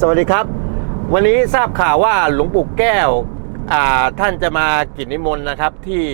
สวัสดีครับ วันนี้ทราบข่าวว่าหลวงปู่แก้วท่านจะมากิจนิมนต์นะครับ ที่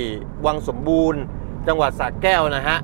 วังสมบูรณ์ จังหวัดสระแก้วนะฮะ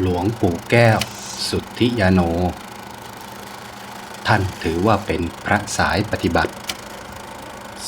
หลวงปู่แก้ว สุทธิยาโน ท่านถือว่าเป็นพระสายปฏิบัติ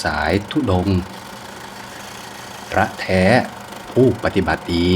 สายทุดง พระแท้ผู้ปฏิบัติดี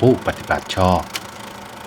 ผู้ปฏิบัติชอบ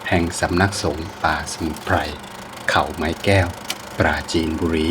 แห่งสำนักสงฆ์ป่าสมุทรไพรเขาไม้แก้ว ปราจีนบุรี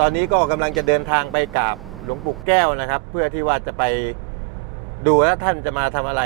ตอนนี้ก็กำลังจะเดินทางไปกราบหลวงปู่แก้วนะครับ เพื่อที่ว่าจะไปดูว่าท่านจะมาทำอะไร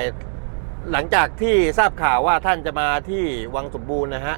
หลังจากที่ทราบข่าวว่าท่านจะมาที่วังสมบูรณ์นะฮะ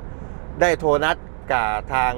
ได้โทรนัดกับทาง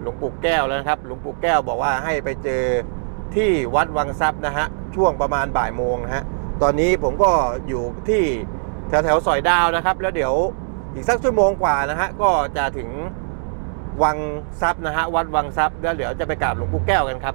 หลวงปู่แก้วแล้วนะครับ หลวงปู่แก้วบอกว่าให้ไปเจอที่วัดวังทรัพย์นะฮะช่วงประมาณบ่ายโมงนะฮะตอนนี้ผมก็อยู่ที่แถวแถวซอยดาวนะครับ แล้วเดี๋ยวอีกสักชั่วโมงกว่านะฮะก็จะถึง วังทรัพย์นะฮะวัดวังทรัพย์แล้วเดี๋ยวจะไปกราบหลวงปู่แก้วกันครับ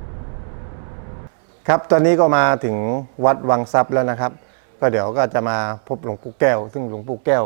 ครับตอนนี้ก็มาถึงวัดวังทรัพย์แล้วนะครับ ก็เดี๋ยวก็จะมาพบหลวงปู่แก้ว ซึ่งหลวงปู่แก้ว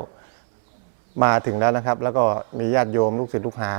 มาถึงแล้วนะครับ แล้วก็มีญาติโยมลูกศิษย์ลูกหา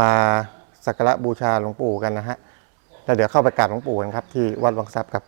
มาสักการะบูชาหลวงปู่กันนะฮะแล้วเดี๋ยวเข้าไปกราบหลวงปู่กันครับที่วัดวังทรัพย์ครับ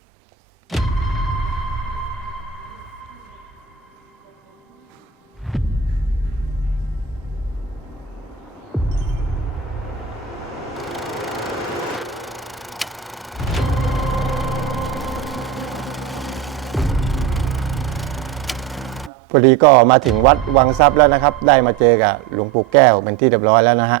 อดีก็มาถึงวัดวังทรัพย์แล้วนะครับ ได้มาเจอกับหลวงปู่แก้วเป็นที่เรียบร้อยแล้วนะฮะ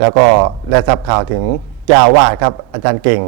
แล้วก็ได้ทราบข่าวถึงเจ้าวาดครับอาจารย์เก่ง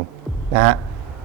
นะฮะ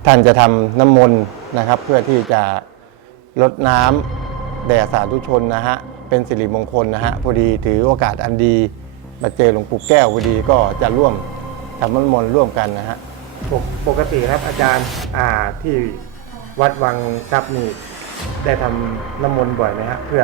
ท่านจะทำน้ำมนต์นะครับ เพื่อที่จะลดน้ำแด่สาธุชนนะฮะเป็นสิริมงคลนะฮะพอดีถือโอกาสอันดีมาเจอหลวงปู่แก้วพอดีก็จะร่วมทำน้ำมนต์ร่วมกันนะฮะปกติครับอาจารย์อ่าที่วัดวังทรัพย์นี่ ได้ทำน้ำมนต์บ่อยไหมฮะเพื่อ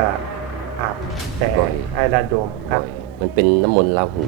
อาบแต่บ่อยไอ้ดานโดมครับบ่อยมันเป็นน้ำมนต์ลาหู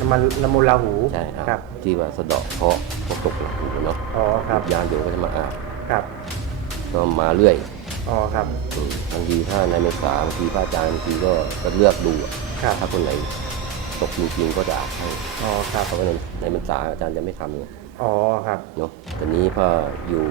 น้ำมันน้ำมูลลาหูใช่ครับครับ ที่ว่าสะเดาะเคราะห์พวกตกลาหูเนาะอ๋อครับญาติโยมก็จะมาอาบครับก็มาเรื่อยอ๋อครับอืมบางทีถ้าในเมษาบางทีพระอาจารย์บางทีก็ก็เลือกดูอะครับถ้าคนไหนตกจริงๆก็จะอาบให้อ๋อครับเพราะว่าในในเมษาอาจารย์จะไม่ทำไง อ๋อครับเนาะแต่นี้พออยู่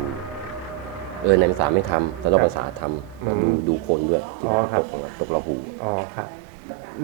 เออในเมษาไม่ทำแต่นอกพรรษาทำก็ดูดูคนด้วยที่อ๋อครับตกตกลาหูอ๋อครับ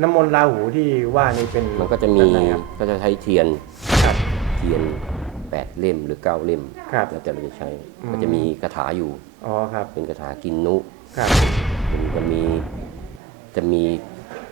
น้ำมนต์ลาหูที่ว่านี่เป็นมันก็จะมีแบบไหนครับ ก็จะใช้เทียนครับเทียนแปดเล่มหรือเก้าเล่มครับแล้วแต่เราจะใช้อืม ก็จะมีคาถาอยู่ อ๋อครับเป็นคาถากินนุครับเป็นจะมีจะมี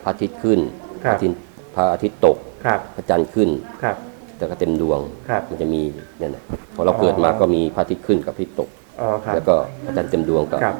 พระอาทิตย์ขึ้นครัพบระอาทิตย์พระอาทิตย์ตก ครับพระจันทร์ขึ้น ครับ แต่ก็เต็มดวง ครับมันจะมีเนี่ยนะพอเราเกิดมาก็มีพระอาทิตย์ขึ้นกับพระอาทิตย์ตก อ๋อครับแล้วก็พระจันทร์เต็มดวงกับครับ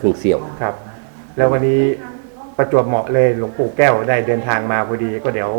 ครึ่งเสี้ยว ครับ แล้ววันนี้ประจวบเหมาะเลยหลวงปู่แก้วได้เดินทางมาพอดีก็เดี๋ยว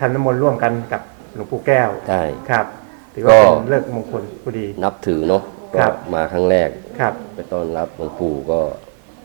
ทำน้ำมนต์ร่วมกันกับหลวงปู่แก้วใช่ครับถือว่าก็ เป็นเลิกษ์มงคลพอดี นับถือเนาะก็ครับ มาครั้งแรก ครับ ไปต้อนรับหลวงปู่ก็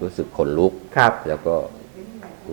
รู้สึกขนลุก ครับ แล้วก็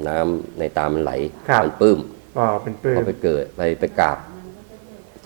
น้ำในตามันไหลครับ มันปลื้มอ๋อเป็นปลื้พมอไปเกิดไปไปกราบ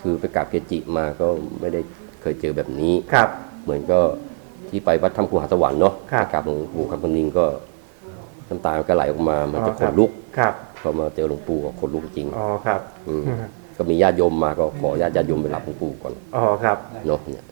คือไปกราบเกจิมาก็ไม่ได้เคยเจอแบบนี้ ครับ เหมือนก็ที่ไปวัดถ้ำภูหาสวรรค์เนาะครับ ไปกราบหลวงปู่คำพนิงก็น้ำตาก็ไหลออกมา มันจะอ๋อขครับนลุก ครับ พอมาเจอหลวงปู่ก็ขนลุกจริงอ๋อครับอืมก็มีญาติโยมมาก็ขอญาติญาติโยมไปรับหลวงปู่ก่อนอ๋อครับ เนาะเนี่ย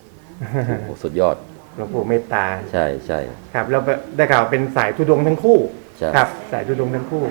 โอ้สุดยอด หลวงปู่เมตตา ใช่ใช่ ครับ แล้วได้ข่าวเป็นสายทุดงค์ทั้งคู่ ใช่ ครับ สายทุดงค์ทั้งคู่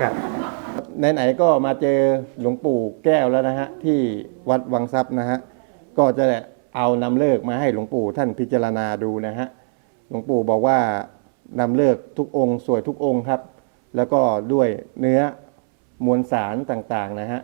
ครับ ไหนๆก็มาเจอหลวงปู่แก้วแล้วนะฮะที่วัดวังทรัพย์นะฮะก็จะเอานำเลิกมาให้หลวงปู่ท่านพิจารณาดูนะฮะหลวงปู่บอกว่านำเลิกทุกองค์ สวยทุกองค์ครับ แล้วก็ด้วยเนื้อมวลสารต่างๆนะฮะ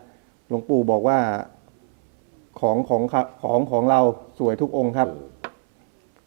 หลวงปู่บอกว่าของของของของเราสวยทุกองค์ครับ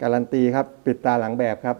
การันตีครับ ปิดตาหลังแบบครับ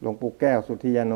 หลวงปู่แก้วสุธิยาโน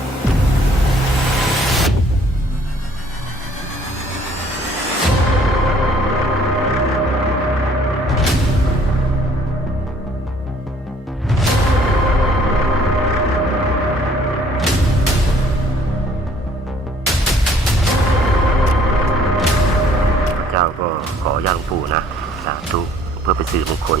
ญาติหลวงปู่นะสาธุเพื่อไปสื่อมงคล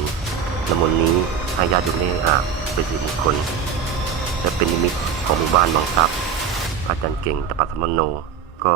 น้ำมนต์นี้ให้ญาติโยมได้อาบไปสื่อมงคลและเป็นนิมิตของหมู่บ้านบางทรัพย์อาจารย์เก่งตะปัสสมโน ก็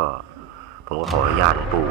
ผมก็ขออนุญาตหลวงปู่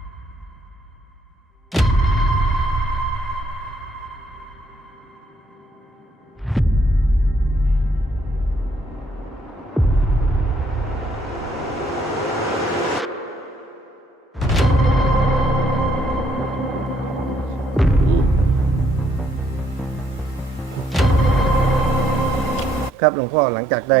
ครับหลวงพ่อหลังจากได้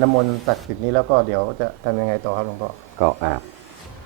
น้ำมนต์ศักดิ์สิทธิ์นี้แล้วก็เดี๋ยวจะทำยังไงต่อครับหลวงพ่อก็อาบ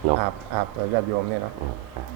เนาะอาบอาบต่อญาติโยมเนี่ยเนาะอาบอาบ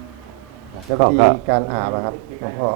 แล้วก็ วิก็ธีการอาบอะครับหลวงพ่อ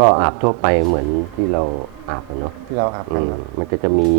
ก็อาบทั่วไปเหมือนที่เราอาบอะเนาะที่เราอาบอืกันมครับมันก็จะมี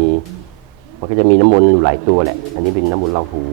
มันก็จะมีน้ำมนต์อยู่หลายตัวแหละ อันนี้เป็นน้ำมนต์เราหู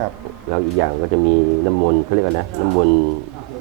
ครับแล้วอีกอย่างก็จะมีน้ำมนต์เขาเรียกอะไรนะน้ำมนต์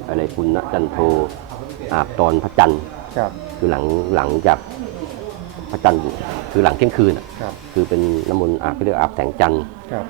อะไรปุณณจันโทอาบตอนพระจันทร์ ครับ คือหลังหลังจาก พระจันทร์คือหลังเที่ยงคืนอะครับคือเป็นน้ำมนต์อาบเขาเรียกอาบแสงจันทร์ครับ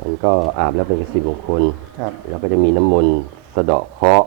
มันก็อาบแล้วเป็นสิริมงคลครับแล้วก็จะมีน้ำมนต์สะเดาะเคราะห์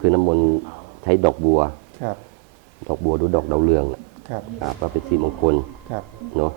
คือน้ำมนต์ใช้ดอกบัว ครับดอกบัวหรือดอกดาวเรืองน่ะครับอาบก็เป็นสิริมงคลครับเนาะ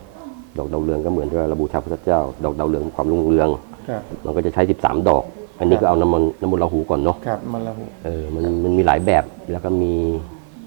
ดอกดาวเรืองก็เหมือนกับระบูชาพระเจ้า ดอกดาวเรืองความรุ่งเรือง ครับมันก็จะใช้ 13 ดอก อันนี้ก็เอาน้ำมนต์น้ำมนต์ราหูก่อนเนาะ ครับมันละหู เออ มัน มันมีหลายแบบ แล้วก็มี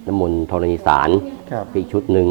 น้ำมนต์ธรณีสารครับอีกชุดหนึ่ง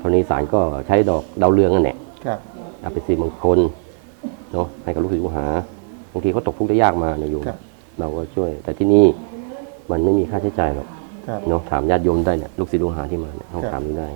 ธรณีสารก็ใช้ดอกดาวเรืองนั่นแหละครับเอาเป็นสิริมงคลเนาะให้กับลูกศิษย์ลูกหาบางทีเขาตกทุกข์ได้ยากมาเนี่ยโยมครับเราก็ช่วย แต่ที่นี่มันไม่มีค่าใช้จ่ายหรอกครับเนาะถามญาติโยมได้เนี่ยลูกศิษย์ลูกหาที่มาเนี่ยต้องครับถามดูได้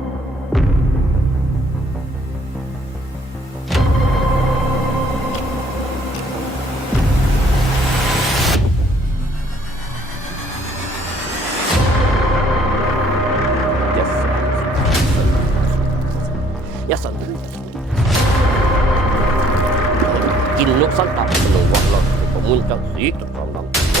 กินนกสันตับหนุวังเราผมมุนจังสีตะกองดำตัว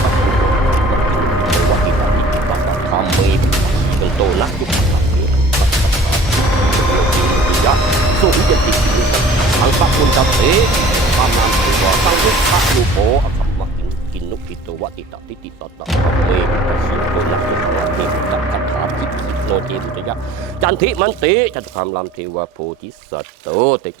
ตัววติดตับที่ติดตับตับทำมือเป็นสีโตนักยุคหลักนี้จับกัดถามที่โนเทพุทธยะจันทิมันติจันทคามลำเทวโพธิสัตว์โตติติ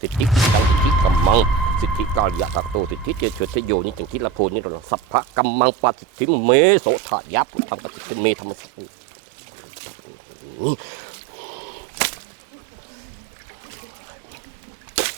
สิทธิตังสิทธิกัมมังสิทธิกาลยะตักโตสิทธิเจเฉทโยนิจังคิละโพนิโรธสัพพะกัมมังปัสสิทธิเมโสถายับทำปัสสิทธิเมธรรมสัพ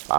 ไป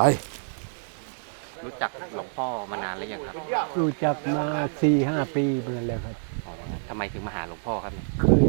รู้จักหลวงพ่อมานานหรือยังครับรู้จักมาสี่ห้าปีเมื่อแล้วครับอ๋อทำไมถึงมาหาหลวงพ่อครับเนี่ยเคย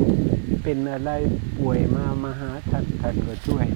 เป็นอะไรป่วยมามาหาท่านท่านก็ช่วย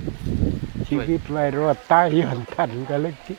ชีวิตไว้รอดตายย่อนท่านก็เลยคิด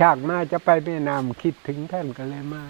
ฉากหน้าจะไปแม่น้ำคิดถึงท่านก็เลยมา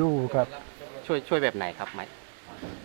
ดูครับ ช่วยช่วยแบบไหนครับไหม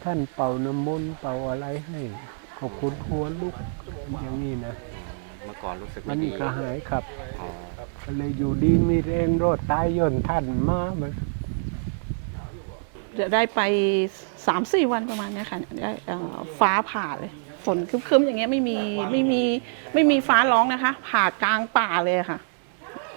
ท่านเป่าน้ำมนต์เป่าอะไรให้ขอบคุณหัวลุกอย่างนี้นะมเมื่อก่อนรู้สึกมัไม่นดีก็หายครับ อ๋อ ก็เลยอยู่ดีมีแรงรอดตายย่นท่านมาเหมือนจะได้ไปสามสี่วันประมาณเนี้ยค่ะได้เอ่อฟ้าผ่าเลยฝนครึ้มๆอย่างเงี้ยไม่มีไม่มีไม่มีฟ้าร้องนะคะ ผ่ากลางป่าเลยค่ะ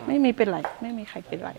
ไม่มีเป็นไรไม่มีใครเป็นไร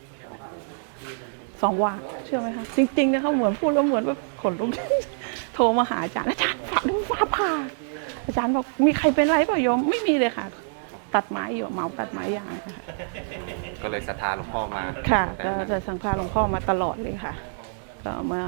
สองว่าเชื่อไหมคะจริงๆนะคะเหมือนพูดแล้วเหมือนแบบขนลุก โทรมาหาอาจารย์อาจารย์ฟ้าฟ้าผ่า อาจารย์บอกมีใครเป็นไรเปล่าโยมไม่มีเลยค่ะ ตัดไม้อยู่เหมาตัดไม้ยางค่ะก็เลยศรัทธาหลวงพ่อมาค่ะตั้งก็แต่นั้นจะสังฆาหลวงพ่อมาตลอดเลยค่ะ ก็มา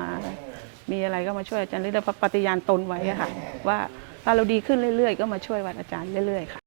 มีอะไรก็มาช่วยอาจารย์เรื่อยๆปฏิญาณตนไว้อะค่ะ ว่าถ้าเราดีขึ้นเรื่อยๆ ก็มาช่วยวัดอาจารย์เรื่อยๆค่ะ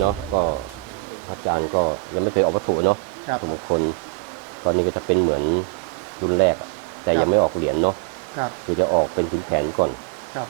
เนาะก็อาจารย์ก็ยังไม่เคยออกวัตถุเนาะครับ สมงคลตอนนี้ก็จะเป็นเหมือนรุ่นแรกอะแต่ยังไม่ออกเหรียญเนาะครับคือจะออกเป็นถึงแขนก่อน ครับ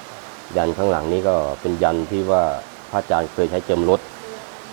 ยันข้างหลังนี้ก็เป็นยันที่ว่าพระอาจารย์เคยใช้เจิมรถ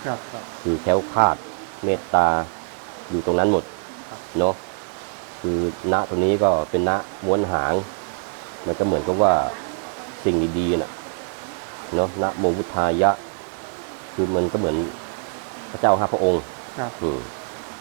ครับคือแคล้วคลาดเมตตาอยู่ตรงนั้นหมดเนาะคือณตรงนี้ก็เป็นณม้วนหาง มันก็เหมือนกับว่าสิ่งดีๆน่ะเนาะณโมพุทธายะ คือมันก็เหมือนพระเจ้าห้าพระองค์ครับอืม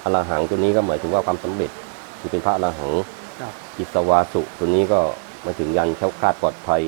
อรหังตัวนี้ก็หมายถึงว่าความสำเร็จคือเป็นพระอรหังครับอิสวาสุตัวนี้ก็หมายถึงยันแคล้วคลาดปลอดภัย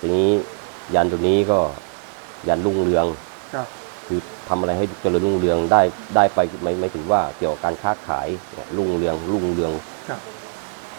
ทีนี้ยันตัวนี้ก็ยันรุ่งเรืองครับคือทำอะไรให้เจริญรุ่งเรืองได้ได้ไปไม่ไม่ถึงว่าเกี่ยวกับการค้าขายเนี่ยรุ่งเรืองรุ่งเรืองครับ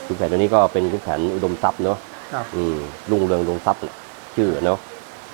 คุณแผนตัวนี้ก็เป็นคุณแผนอุดมทรัพย์เนาะครับอืมรุ่งเรืองอุดมทรัพย์น่ะชื่อเนาะ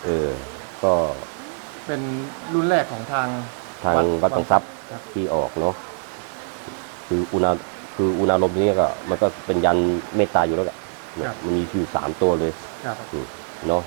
เออ ก็ เป็นรุ่นแรกของทางทางวัวัดดบางทรัพย์ครับที่ออกเนาะคืออุณาคืออุณารมณ์นี้ก็มันก็เป็นยันเมตตาอยู่แล้วแหละเนี่ยมันมีอยู่สามตัวเลยครับเนาะ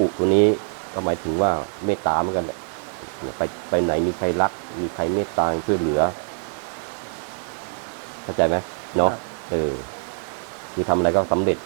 อุตัวนี้ก็หมายถึงว่าเมตตาเหมือนกันแหละเนี่ยไปไปไหนมีใครรัก มีใครเมตตาช่วยเหลือเข้าใจไหมเนาะเออคือทำอะไรก็สำเร็จ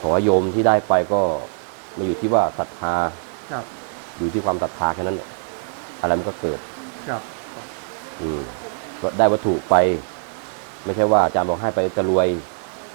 ขอโยมที่ได้ไปก็ มาอยู่ที่ว่าศรัทธาครับอยู่ที่ความศรัทธาแค่นั้นแหละอะไรมันก็เกิด ครับ อืมก็ได้วัตถุไป ไม่ใช่ว่าอาจารย์บอกให้ไปจะรวย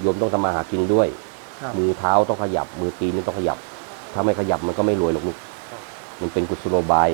โยมต้องทำมาหากินด้วย ครับ มือเท้าต้องขยับ มือตีนนี่ต้องขยับ ถ้าไม่ขยับมันก็ไม่รวยหรอกลูกมันเป็นกุศโลบาย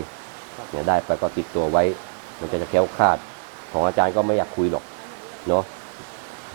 เนี่ยได้ไปก็ติดตัวไว้ มันจะจะแคล้วคลาด ของอาจารย์ก็ไม่อยากคุยหรอกเนาะ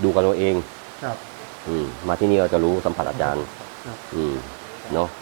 ดูกันเอาเอง ครับ อืมมาที่นี่เราจะรู้สัมผัสอาจารย์ ครับ อืมเนาะครับสาธุ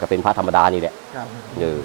ก็เป็นพระธรรมดานี่แหละครับ เออ